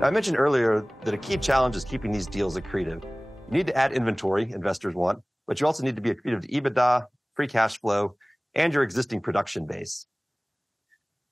Now, I mentioned earlier that a key challenge is keeping these deals accretive. You need to add inventory, investors want, but you also need to be accretive to EBITDA, free cash flow, and your existing production base.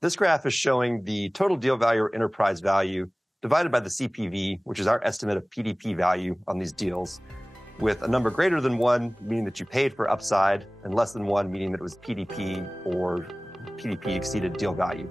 This graph is showing the total deal value or enterprise value divided by the CPV, which is our estimate of PDP value on these deals, with a number greater than one, meaning that you paid for upside, and less than one, meaning that it was PDP or PDP exceeded deal value.